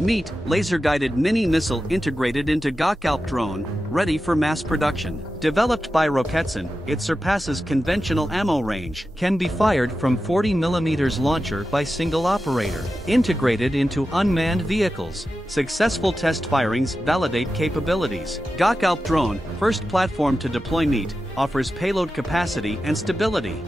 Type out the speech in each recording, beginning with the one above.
METE, laser-guided mini missile integrated into Gokalp drone, ready for mass production. Developed by Roketsan, it surpasses conventional ammo range, can be fired from 40mm launcher by single operator, integrated into unmanned vehicles. Successful test firings validate capabilities. Gokalp drone, first platform to deploy METE, offers payload capacity and stability.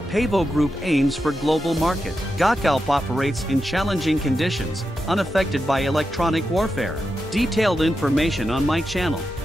Pavo Group aims for global market. Gokalp operates in challenging conditions, unaffected by electronic warfare. Detailed information on my channel.